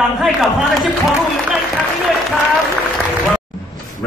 ดังๆให้กับพาร์ทเนอร์ชิพของรุ่นในครั้งนี้ด้วยนะครับ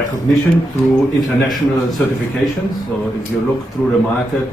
recognition through international certifications. So if you look through the market,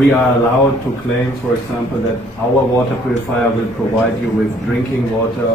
we are allowed to claim, for example, that our water purifier will provide you with drinking water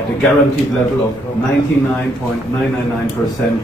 at a guaranteed level of 99.999%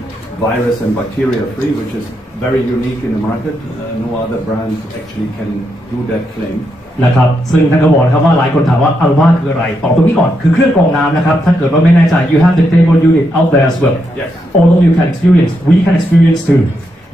virus and bacteria free, which is very unique in the market. Uh, no other brand actually can do that claim. นะครับ ซึ่งท่านก็บอกนะครับว่าหลายคนถามว่าอัลวาคืออะไรตอบตรงนี้ก่อนคือเครื่องกรองน้ำนะครับ ถ้าเกิดว่าไม่แน่ใจ you have the table unit out there as well Yes. although you can experience we can experience too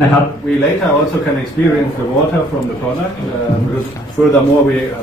นะครับ We later also can experience the water from the product. Uh, because furthermore, we uh,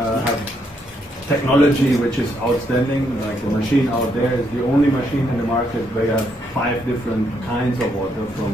uh, have technology which is outstanding. Like the machine out there is the only machine in the market where you have five different kinds of water, from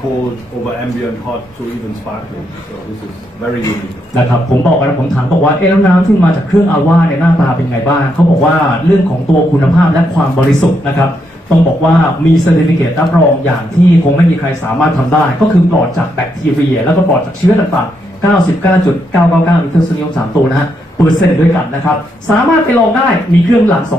cold, over ambient, hot to even sparkling. So this is very unique. นะครับผมบอกกันผมถามบอกว่าเอ๊ะแล้วน้ำที่มาจากเครื่องอาว่าเนี่ยหน้าตาเป็นไงบ้างเขาบอกว่าเรื่องของตัวคุณภาพและความบริสุทธิ์นะครับต้องบอกว่ามีเซอร์ติฟิเคตรับรองอย่างที่คงไม่มีใครสามารถทำได้ ก็คือปลอดจากแบคทีเรีย แล้วก็ปลอดจากเชื้อต่างๆ 99.999มิเตอร์สนิยม3ตัวนะฮะเปอร์เซ็นต์ด้วยกันนะครับ สามารถไปลองได้มีเครื่องหลังสอ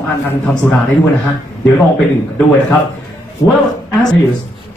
งอันอันทำโซดาได้ด้วยนะฮะ เดี๋ยวลองไปดื่มกันด้วยนะครับ Well as is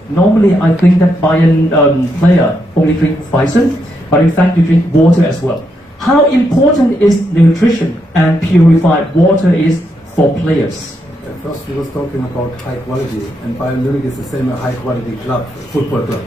normally I think that Bayern um, player only drink Weizen but in fact you drink water as well. How important is nutrition and purified water is for players? At first we was talking about high quality, and Bayern Munich is the same a high quality club, football club.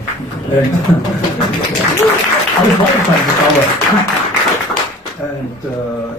And, I was wondering about and uh,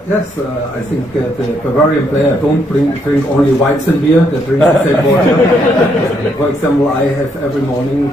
yes, uh, I think uh, the Bavarian player don't drink, drink only Weizen beer, they drink the same water. For example, I have every morning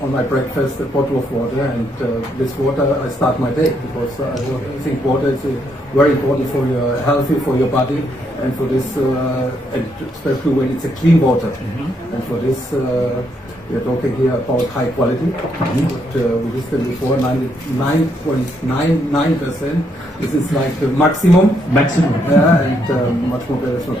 on my breakfast a bottle of water, and uh, this water I start my day because I think water is uh, very important for your healthy, for your body, and for this, uh, and especially when it's a clean water. And for this, uh, we are talking here about high quality. But, uh, we listed before 99.99%. This is like the maximum. maximum. Yeah, and much more better is not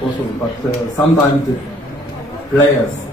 possible. But uh, sometimes the players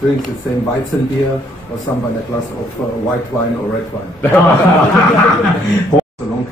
drink the same Weizen beer or somebody a glass of uh, white wine or red wine.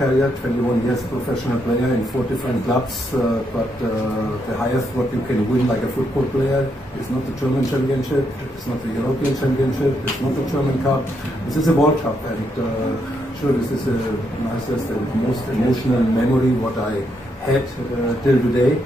career, 21 years professional player in four different clubs, uh, but uh, the highest what you can win like a football player is not the German championship, it's not the European championship, it's not the German Cup, this is a World Cup and uh, sure this is the nicest and most emotional memory what I had uh, till today.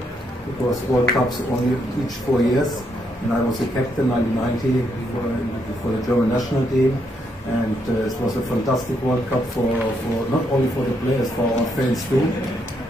Because World Cups only each four years and I was a captain 1990 for, for the German national team and uh, it was a fantastic World Cup for, for not only for the players, for our fans too.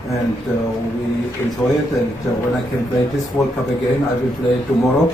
And uh, we enjoy it. And uh, when I can play this World Cup again, I will play tomorrow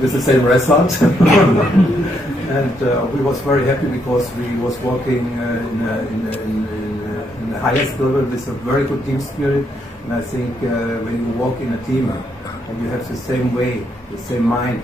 with the same result. and uh, we was very happy because we was working uh, in, a, in, in, in the highest level with a very good team spirit. And I think uh, when you work in a team and you have the same way, the same mind,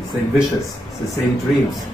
the same wishes, the same dreams,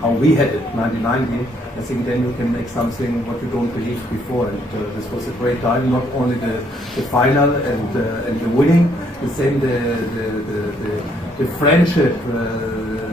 how we had it 1990, I think then you can make something what you don't believe before. And uh, this was a great time, not only the, the final and, uh, and the winning, the same the, the, the, the, the friendship uh,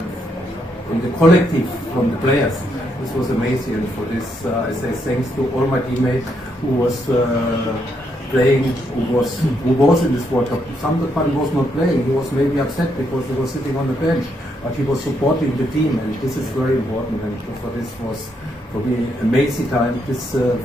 from the collective, from the players. This was amazing. And for this, uh, I say thanks to all my teammates who was uh, playing, who was who was in this World Cup. Somebody was not playing. He was maybe upset because he was sitting on the bench, but he was supporting the team, and this is very important. And for this was for me amazing time. This. Uh,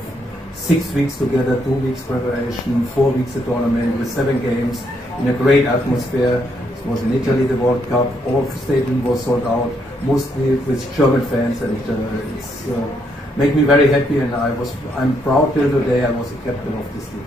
Six weeks together, two weeks preparation, four weeks a tournament with seven games in a great atmosphere. It was in Italy the World Cup. All stadium was sold out, mostly with German fans, and uh, it's uh, make me very happy. And I was I'm proud till today I was a captain of this team.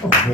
โอ้โห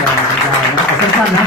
ยาวๆนะเอาสั้นๆนะ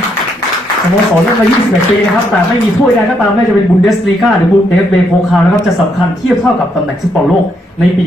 สโมสรเล่นมา 21 ปีนะครับ แต่ไม่มีถ้วยใดก็ตามไม่จะเป็นบุนเดสลีกาหรือบุนเดสเบโพคาวนะครับ จะสำคัญเทียบเท่ากับตำแหน่งฟุตบอลโลกในปี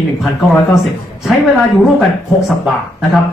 1990 ใช้เวลาอยู่ร่วมกัน 6 สัปดาห์นะครับ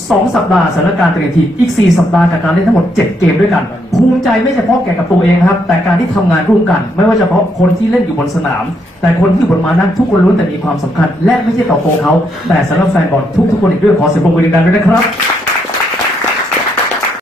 2 สัปดาห์สถานการณ์เตรียมทีมอีก 4 สัปดาห์กับการเล่นทั้งหมด 7 เกมด้วยกัน ภูมิใจไม่เฉพาะแก่กับตัวเองนะครับ แต่การที่ทำงานร่วมกัน ไม่ว่าเฉพาะคนที่เล่นอยู่บนสนาม แต่คนที่อยู่บนมานั้นทุกคนล้วนแต่มีความสำคัญ และไม่ใช่ต่อตัวเขา แต่สำหรับแฟนบอลทุกๆคนอีกด้วยขอเสียงปรบมือดังๆด้วยนะครับ